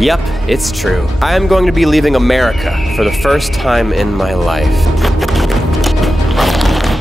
Yep, it's true. I am going to be leaving America for the first time in my life.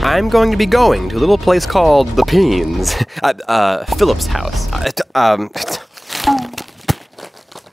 I'm going to be going to a little place called the Peens, uh, uh, Philip's house. Um,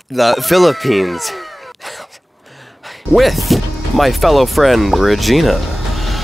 the Philippines. With my fellow friend Regina.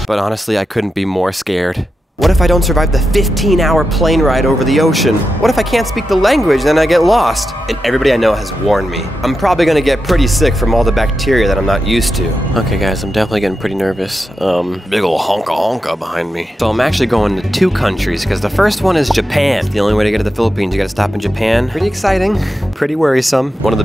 But honestly, I couldn't be more scared. What if I don't survive the 15 hour plane ride over the ocean? What if I can't speak the language then I get lost? And everybody I know has warned me. I'm probably gonna get pretty sick from all the bacteria that I'm not used to. Okay, guys, I'm definitely getting pretty nervous. Um, big ol' honka honka behind me. So I'm actually going to two countries because the first one is Japan. The only way to get to the Philippines, you gotta stop in Japan. Pretty exciting, pretty worrisome. One of the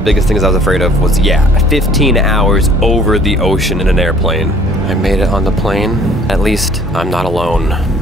biggest things I was afraid of was, yeah, 15 hours over the ocean in an airplane. I made it on the plane. At least I'm not alone.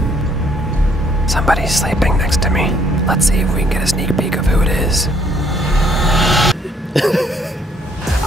Somebody's sleeping next to me. Let's see if we can get a sneak peek of who it is.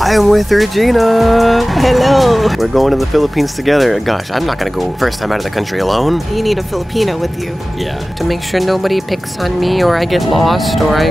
I am with Regina. Hello. We're going to the Philippines together. Gosh, I'm not gonna go first time out of the country alone. You need a Filipino with you. Yeah. To make sure nobody picks on me or I get lost or I.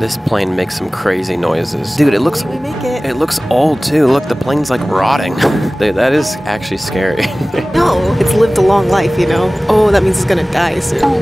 This plane makes some crazy noises. Dude, it looks make it. it looks old too. Look, the plane's like rotting. Dude, that is actually scary. No, it's lived a long life, you know. Oh, that means it's gonna die soon. Oh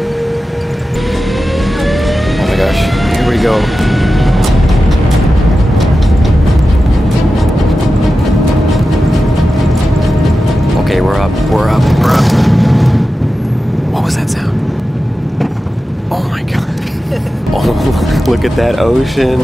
my gosh, here we go. Okay, we're up, we're up, we're up. What was that sound? Oh my god. look at that ocean.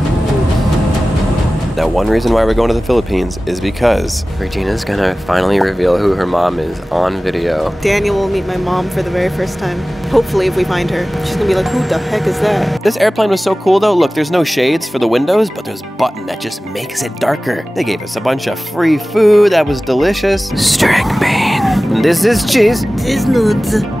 Now, one reason why we're going to the Philippines is because Regina's gonna finally reveal who her mom is on video. Daniel will meet my mom for the very first time. Hopefully, if we find her, she's gonna be like, "Who the heck is that?" This airplane was so cool though. Look, there's no shades for the windows, but there's a button that just makes it darker. They gave us a bunch of free food that was delicious. String bean. This is cheese. This Is nudes.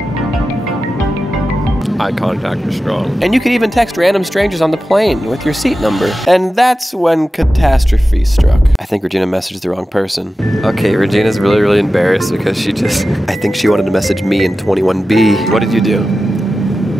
Eye contact is strong. And you could even text random strangers on the plane with your seat number. And that's when catastrophe struck. I think Regina messaged the wrong person. Okay, Regina's really, really embarrassed because she just, I think she wanted to message me in 21B. What did you do?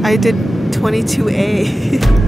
I did 22A.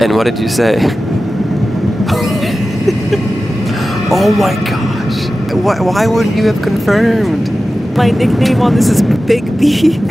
And what did you say? oh my gosh. Why, why wouldn't you have confirmed? My nickname on this is Big B.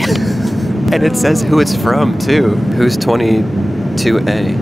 And it says who it's from, too. Who's 22A?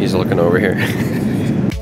He's looking over here.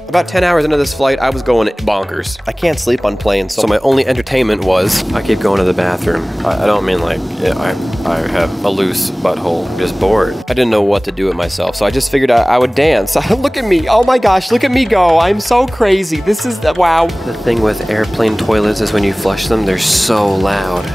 About 10 hours into this flight, I was going bonkers. I can't sleep on planes, so my only entertainment was I keep going to the bathroom. I, I don't mean like yeah, I, I have a loose butthole, I'm just bored. I didn't know what to do with myself, so I just figured I, I would dance. look at me, oh my gosh, look at me go. I'm so crazy. This is, wow. The thing with airplane toilets is when you flush them, they're so loud.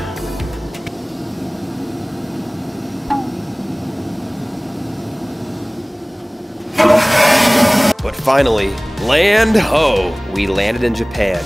Finally, land ho! We landed in Japan.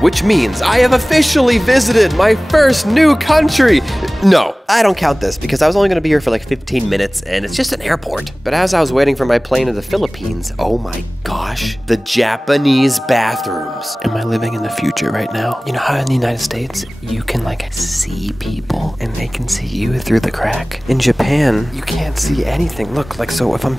Which means I have officially visited my first new country. No, I don't count this because I was only gonna be here for like 15 minutes and it's just an airport. But as I was waiting for my plane to the Philippines, oh my gosh, the Japanese bathrooms. Am I living in the future right now? You know how in the United States you can like see people and they can see you through the crack? In Japan, you can't see anything. Look, like so if I'm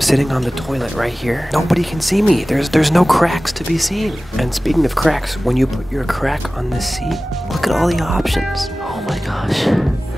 sitting on the toilet right here, nobody can see me. There's there's no cracks to be seen. And speaking of cracks, when you put your crack on this seat, look at all the options. Oh my gosh.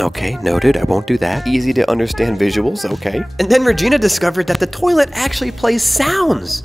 Okay, noted. I won't do that. Easy to understand visuals, okay. And then Regina discovered that the toilet actually plays sounds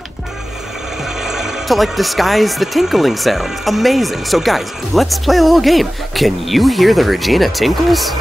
to like disguise the tinkling sounds. Amazing. So guys, let's play a little game. Can you hear the Regina tinkles?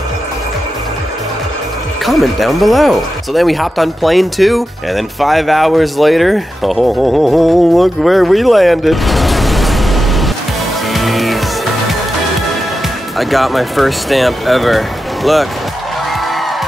Comment down below. So then we hopped on plane two, and then five hours later, oh, look where we landed. Jeez. I got my first stamp ever. Look.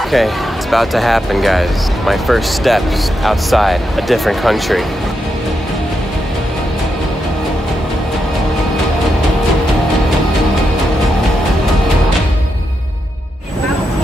Okay, it's about to happen, guys. My first steps outside a different country.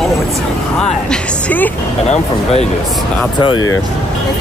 Oh, it's hot. See? And I'm from Vegas, I'll tell you. It's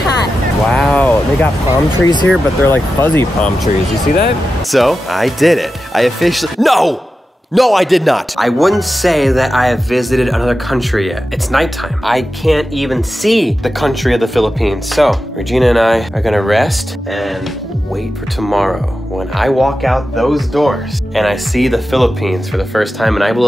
hot. Wow, they got palm trees here, but they're like fuzzy palm trees. You see that? So, I did it. I officially. No! No, I did not. I wouldn't say that I have visited another country yet. It's nighttime. I can't even see the country of the Philippines. So, Regina and I are gonna rest and wait for tomorrow when I walk out those doors and I see the Philippines for the first time and I will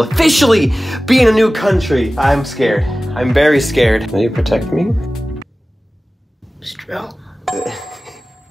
officially be in a new country. I'm scared. I'm very scared. Will you protect me?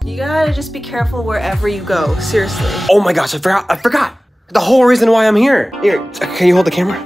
You gotta just be careful wherever you go. Seriously. Oh my gosh, I forgot. I forgot. The whole reason why I'm here. Here, can you hold the camera?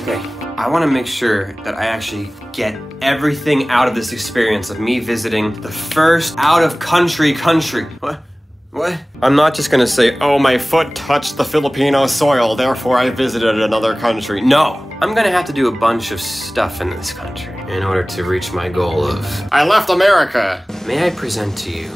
Okay. I want to make sure that I actually get everything out of this experience of me visiting the first out of country country. What? What? I'm not just gonna say, oh, my foot touched the Filipino soil, therefore I visited another country. No. I'm gonna have to do a bunch of stuff in this country in order to reach my goal of. I left America! May I present to you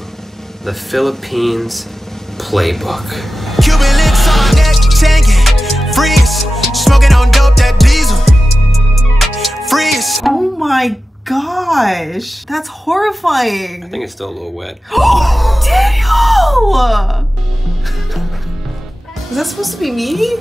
the Philippines Playbook. Cuban links on my neck, tanking, freeze, smoking on dope that diesel, freeze. Oh my gosh. That's horrifying. I think it's still a little wet. Daniel! Is that supposed to be me?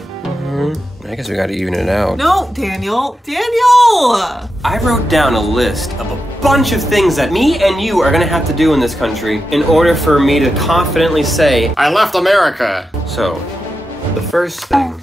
Mm-hmm. I guess we gotta even it out. No, Daniel. Daniel! I wrote down a list of a bunch of things that me and you are gonna have to do in this country in order for me to confidently say, I left America. So, the first thing,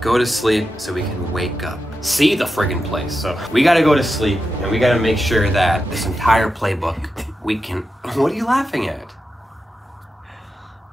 go to sleep so we can wake up. See the friggin' place. So, we gotta go to sleep and we gotta make sure that this entire playbook we can. What are you laughing at?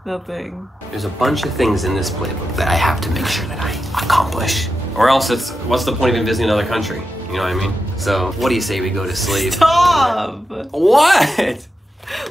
Nothing. There's a bunch of things in this playbook that I have to make sure that I accomplish. Or else it's what's the point of even visiting another country? You know what I mean? So what do you say we go to sleep? Stop! What?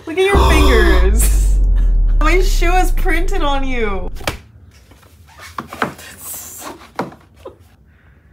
Look at your fingers. My shoe is printed on you.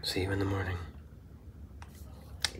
See you in the morning.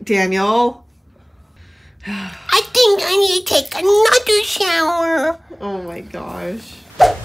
Daniel. I think I need to take another shower. Oh my gosh.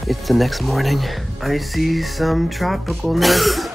It's the next morning. I see some tropicalness.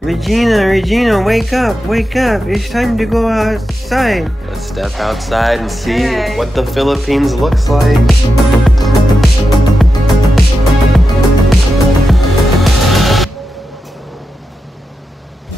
Regina, Regina, wake up, wake up. It's time to go outside. Let's step outside and see Okay. what the Philippines looks like.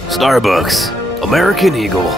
Starbucks, American Eagle,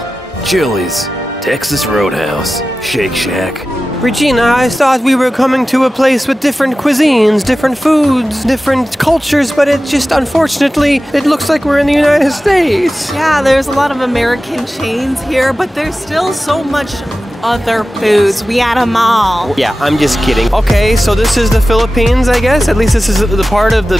Chili's, Texas Roadhouse, Shake Shack. Regina, I thought we were coming to a place with different cuisines, different foods, different cultures, but it just unfortunately it looks like we're in the United States. Yeah, there's a lot of American chains here, but there's still so much other foods. We at a mall. Yeah, I'm just kidding. Okay, so this is the Philippines, I guess. At least this is the part of the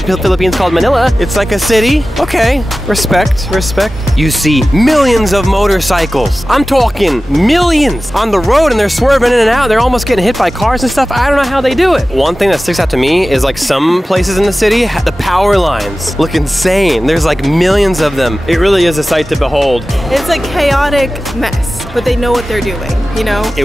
Philippines called Manila. It's like a city. Okay, respect, respect. You see millions of motorcycles. I'm talking millions on the road and they're swerving in and out. They're almost getting hit by cars and stuff. I don't know how they do it. One thing that sticks out to me is like some places in the city, the power lines look insane. There's like millions of them. It really is a sight to behold. It's a chaotic mess, but they know what they're doing, you know? It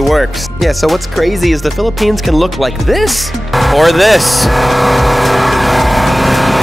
works. Yeah, so what's crazy is the Philippines can look like this or this.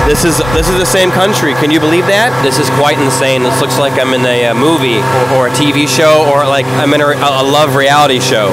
This is this is the same country. Can you believe that? This is quite insane. This looks like I'm in a, uh movie or, or a TV show or like I'm in a, a love reality show.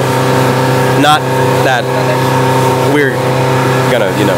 Not that we're gonna, you know.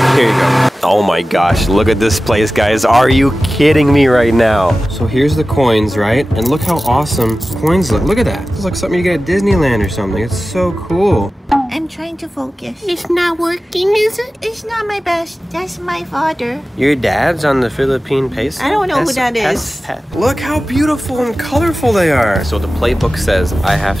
Here you go. Oh my gosh, look at this place, guys. Are you kidding me right now? So here's the coins, right? And look how awesome coins look. Look at that. It's like something you get at Disneyland or something. It's so cool. I'm trying to focus. It's not working, is it? It's not my best. That's my father. Your dad's on the Philippine peso? I don't know who that is. that pes- is. pe- Look how beautiful and colorful they are. So the playbook says I have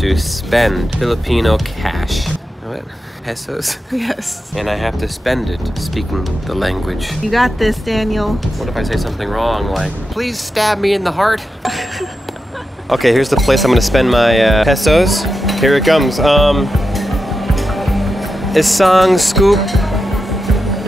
to spend Filipino cash. Pesos? Yes. And I have to spend it speaking the language. You got this, Daniel. What if I say something wrong, like, please stab me in the heart? okay, here's the place I'm gonna spend my uh, pesos. Here it comes. Um, Isang scoop.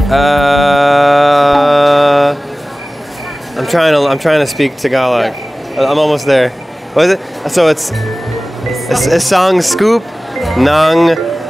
Uh, I'm trying to. I'm trying to speak Tagalog. I'm almost there. What is it? So it's is- isang scoop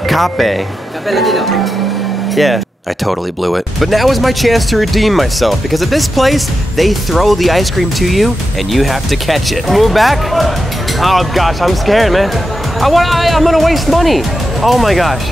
ng kape. Yeah. I totally blew it. But now is my chance to redeem myself because at this place, they throw the ice cream to you and you have to catch it. Move back. Oh gosh, I'm scared, man. I want I, I'm gonna waste money. Oh my gosh.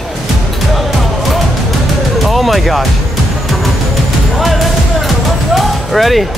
Oh my gosh. Ready?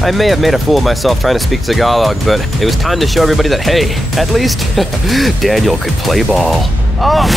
I may have made a fool of myself trying to speak Tagalog, but it was time to show everybody that, hey, at least Daniel could play ball. Oh.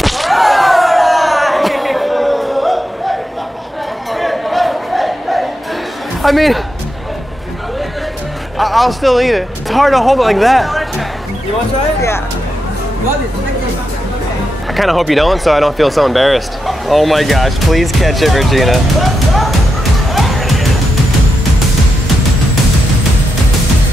I mean, I- I'll still eat it. It's hard to hold it like that. You want to try it? Yeah. I kind of hope you don't, so I don't feel so embarrassed. Oh my gosh, please catch it, Regina.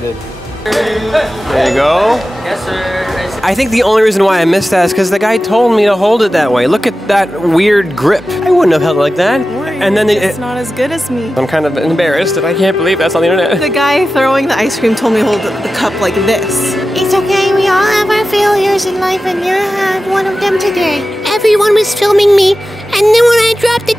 Money like I did. There you go. Yes, sir. I think the only reason why I missed that is because the guy told me to hold it that way. Look at that weird grip. I wouldn't have held it like that. And then it's it, not as good as me. I'm kind of embarrassed, and I can't believe that's on the internet. The guy throwing the ice cream told me to hold the cup like this. It's okay, we all have our failures in life, and you had one of them today. Everyone was filming me, and then when I dropped it,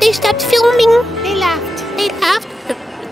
they stopped filming. They laughed. They laughed.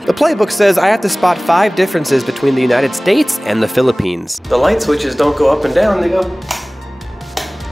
The playbook says I have to spot five differences between the United States and the Philippines. The light switches don't go up and down, they go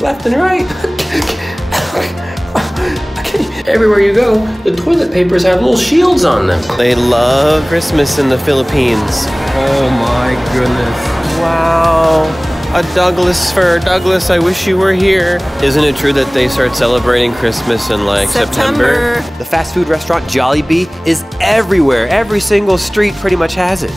left and right. Everywhere you go, the toilet papers have little shields on them. They love Christmas in the Philippines. Oh my goodness. Wow. A Douglas fir. Douglas, I wish you were here. Isn't it true that they start celebrating Christmas in like September? September. The fast food restaurant Jollibee is everywhere. Every single street pretty much has it.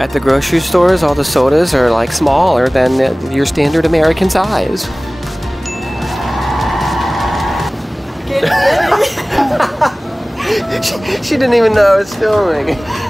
At the grocery stores, all the sodas are like smaller than your standard American size. she, she didn't even know I was filming.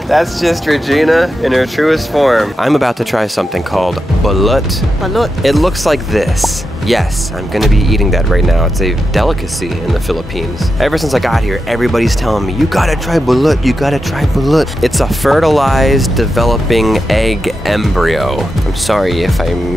That's just Regina in her truest form. I'm about to try something called balut. Balut. It looks like this. Yes, I'm gonna be eating that right now. It's a delicacy in the Philippines. Ever since I got here, everybody's telling me, you gotta try balut, you gotta try balut. It's a fertilized, developing egg embryo. I'm sorry if I'm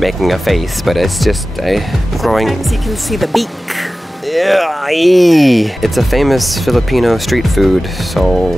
making a face, but it's just I, growing. Sometimes you can see the beak. Yeah. It's a famous Filipino street food, so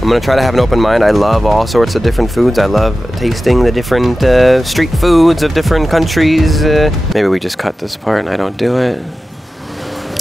I'm gonna try to have an open mind. I love all sorts of different foods. I love tasting the different uh, street foods of different countries. Uh, maybe we just cut this part and I don't do it.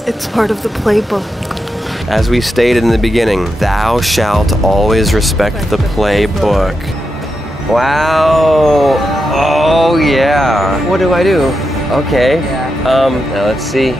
It's part of the playbook. As we stated in the beginning, thou shalt always respect the playbook. Wow. Oh yeah. What do I do? Okay. Um. Now let's see.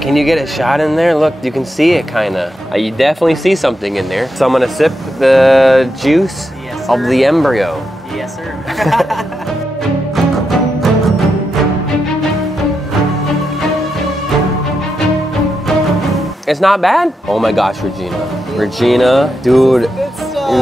Can you get a shot in there? Look, you can see it kinda. Uh, you definitely see something in there. So I'm gonna sip the juice Yes, of the embryo. Yes, sir. It's not bad. Oh my gosh, Regina. Regina, dude,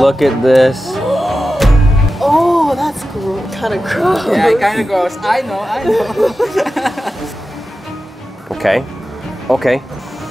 look at this. Oh, that's gross. Kind of gross. yeah, kind of gross. I know, I know. Okay. Okay.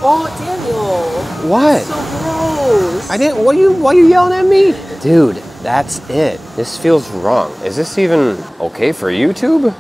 Oh, Daniel. What? So gross. I didn't. What are you? Why are you yelling at me? Dude, that's it. This feels wrong. Is this even okay for YouTube?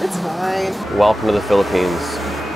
It's fine. Welcome to the Philippines.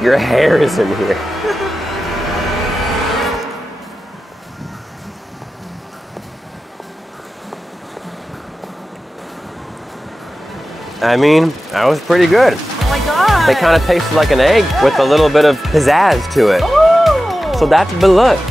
Your hair is in here. I mean, that was pretty good. Oh. They kind of tasted like an egg with a little bit of pizzazz to it. Oh. So that's balut.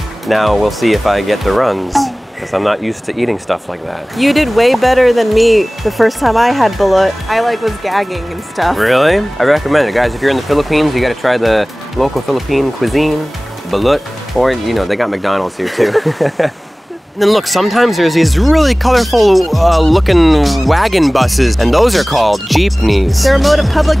Now we'll see if I get the runs, oh. because I'm not used to eating stuff like that. You did way better than me the first time I had balut. I like was gagging and stuff. Really? I recommend it, guys. If you're in the Philippines, you got to try the local Philippine cuisine, balut, or you know they got McDonald's here too. and then look, sometimes there's these really colorful uh, looking wagon buses, and those are called jeepneys. They're a mode of public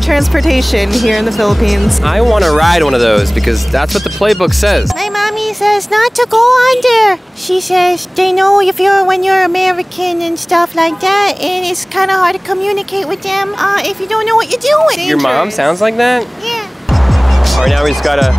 transportation here in the Philippines. I want to ride one of those because that's what the playbook says. My mommy says not to go on there. She says they know if you're when you're American and stuff like that, and it's kind of hard to communicate with them uh, if you don't know what you're doing. Your mom sounds like that? Yeah. All right, now we just gotta.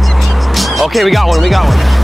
Okay, we got one. We got one.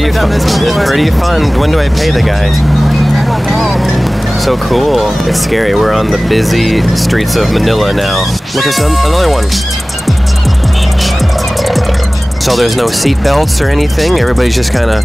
Pretty fun. It's pretty fun. When do I pay the guy? So cool. It's scary. We're on the busy streets of Manila now. Look, there's an- another one. So there's no seat belts or anything. Everybody's just kind of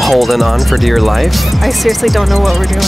holding on for dear life. I seriously don't know what we're doing.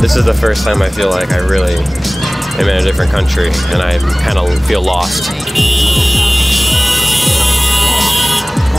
This is the first time I feel like I really am in a different country and I kind of feel lost.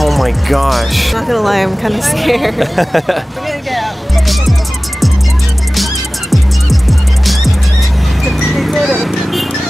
Oh my gosh. I'm Not gonna lie, I'm kind of scared.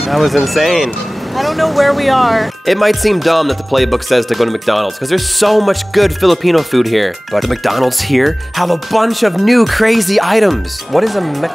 That was insane. I don't know where we are. It might seem dumb that the playbook says to go to McDonald's because there's so much good Filipino food here. But the McDonald's here have a bunch of new crazy items. What is a Mc,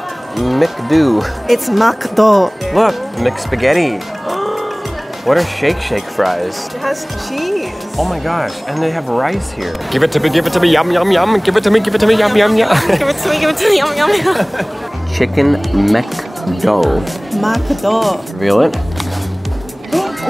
McDo? It's Macdo. Look, McSpaghetti. What are Shake Shake fries? It has cheese. Oh my gosh, and they have rice here. Give it to me, give it to me, yum, yum, yum. Give it to me, give it to me, yum, yum, yum. Give it to me, give it to me, yum, yum, yum. Chicken McDo. Macdo. Reveal it.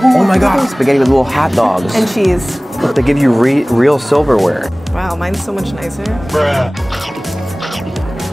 Oh my god, spaghetti with little hot dogs. And cheese. Look, they give you re real silverware. Wow, mine's so much nicer. Bruh.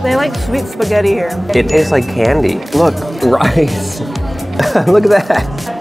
They like sweet spaghetti here. It tastes like candy. Look, rice. Look at that.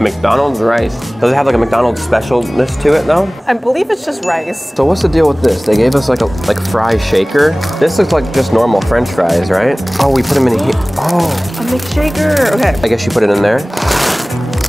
McDonald's rice. Does it have like a McDonald's specialness to it though? I believe it's just rice. So what's the deal with this? They gave us like a like fry shaker. This looks like just normal French fries, right? Oh, we put them in here. Oh, A McShaker. Okay, I guess you put it in there.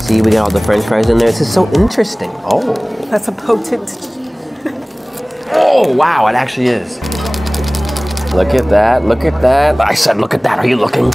See, we got all the French fries in there. This is so interesting. Oh, that's a potent. oh, wow, it actually is. Look at that. Look at that. I said, look at that. Are you looking?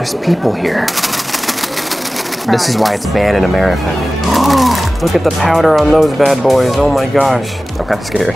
There's people here. This is why it's banned in America. Look at the powder on those bad boys. Oh my gosh. I'm kind of scared.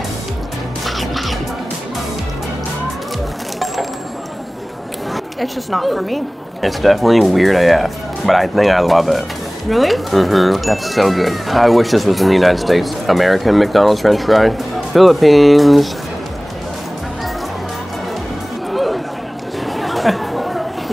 It's just not for me. It's definitely weird AF, but I think I love it. Really? Mm-hmm. That's so good. I wish this was in the United States. American McDonald's French fry. Philippines.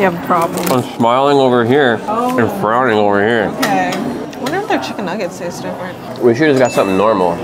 You have a problem. I'm smiling over here oh. and frowning over here. Okay. I wonder if their chicken nuggets taste different. We should have got something normal.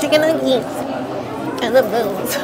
Chicken nuggets. I love those.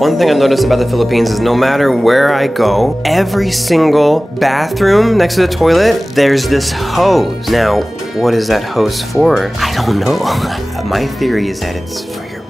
One thing I've noticed about the Philippines is no matter where I go, every single bathroom next to the toilet, there's this hose. Now, what is that hose for? I don't know. My theory is that it's for your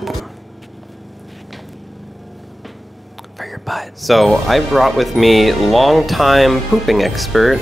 for your butt. So I brought with me longtime pooping expert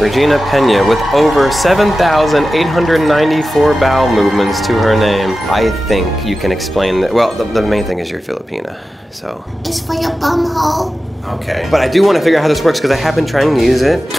Regina Pena with over 7,894 bowel movements to her name. I think you can explain that. Well, the, the main thing is you're Filipina, so. It's for your bum hole. Okay. But I do want to figure out how this works because I have been trying to use it.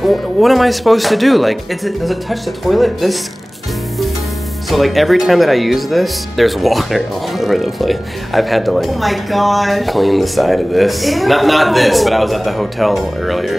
Wh- What am I supposed to do? Like, is it, does it touch the toilet? This. So like every time that I use this, there's water all over the place. I've had to like Oh my gosh. clean the side of this. Not not this, but I was at the hotel earlier.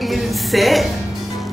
You sit.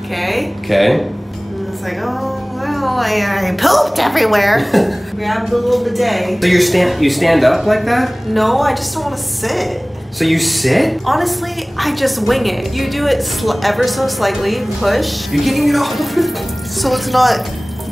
Okay. Okay. And it's like, oh well, I, I pooped everywhere. Grab the little bidet. So you stand you stand up like that? No, I just don't want to sit. So you sit? Honestly, I just wing it. You do it ever so slightly, push, You're getting it all. over. so it's not,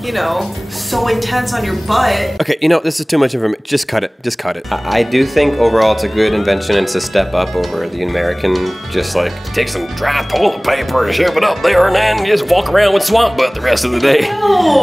you know, so intense on your butt. Okay, you know, this is too much information. Just cut it. Just cut it. I, I do think overall it's a good invention. And it's a step up over the American, just like take some dry toilet paper and shove it up there and then just walk around with swamp butt the rest of the day. No.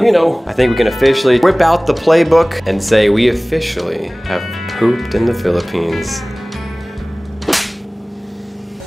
You know, I think we can officially whip out the playbook and say we officially have pooped in the Philippines.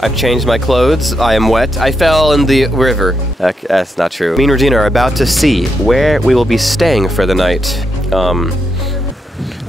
I've changed my clothes. I am wet. I fell in the river. That- that's not true. Me and Regina are about to see where we will be staying for the night. Um,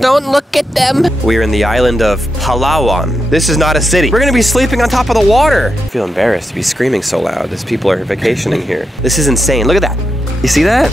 don't look at them. We're in the island of Palawan. This is not a city. We're gonna be sleeping on top of the water. I feel embarrassed to be screaming so loud. These people are vacationing here. This is insane. Look at that. You see that?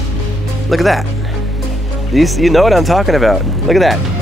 Look at that. You, you know what I'm talking about. Look at that.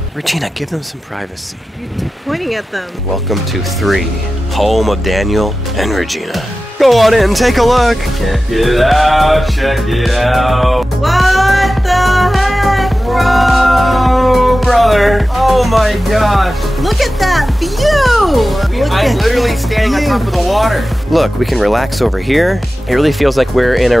Regina, give them some privacy. You're Pointing at them. Welcome to three, home of Daniel and Regina. Go on in, take a look. Check it out, check it out. What the heck, bro? Oh, brother. Oh my gosh. Look at that view! Look I'm at literally that standing on top of the water. Look, we can relax over here. It really feels like we're in a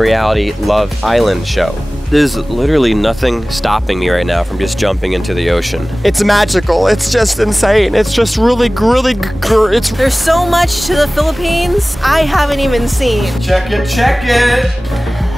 reality Love Island show. There's literally nothing stopping me right now from just jumping into the ocean. It's magical. It's just insane. It's just really, really, gr- it's. There's so much to the Philippines I haven't even seen. Check it, check it.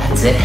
That's it.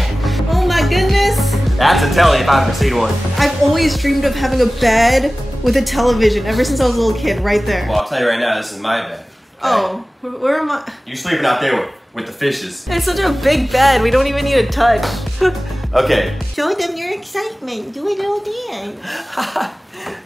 Oh my goodness! That's a telly if I've ever seen one. I've always dreamed of having a bed with a television ever since I was a little kid, right there. Well, I'll tell you right now, this is my bed. Oh, where, where am I? You're sleeping out there with, with the fishes. It's such a big bed. We don't even need a touch. Okay. Show them your excitement. Do a little dance.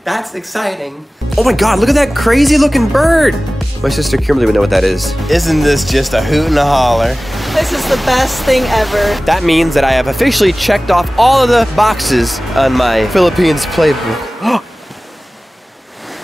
That's exciting. Oh my god, look at that crazy looking bird. My sister Kimberly would know what that is. Isn't this just a hoot and a holler? this is the best thing ever. That means that I have officially checked off all of the boxes on my Philippines playbook.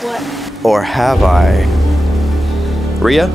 What? Or have I? Ria?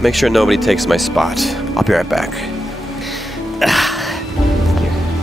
Make sure nobody takes my spot. I'll be right back.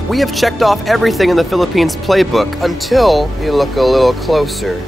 We have checked off everything in the Philippines playbook until you look a little closer.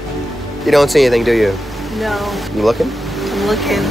You don't see anything, do you? No, You looking? I'm looking.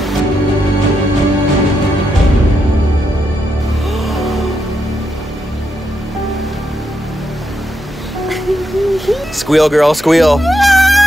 Squeal, girl, squeal.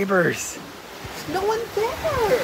We have neighbors. No one there.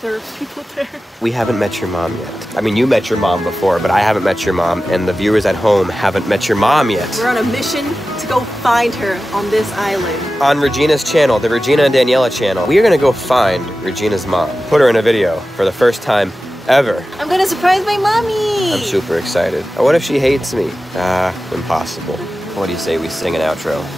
There are people there. We haven't met your mom yet. I mean, you met your mom before, but I haven't met your mom, and the viewers at home haven't met your mom yet. We're on a mission to go find her on this island. On Regina's channel, the Regina and Daniela channel, we are gonna go find Regina's mom. Put her in a video for the first time ever. I'm gonna surprise my mommy. I'm super excited. What if she hates me? Ah, impossible. What do you say we sing an outro?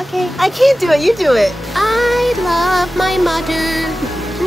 Okay. I can't do it. You do it. I love my mother.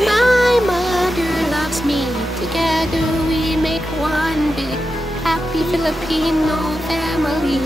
My mother loves me. Together we make one big happy Filipino family.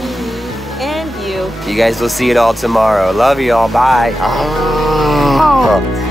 And you. You guys will see it all tomorrow. Love you all. Bye. Oh. oh.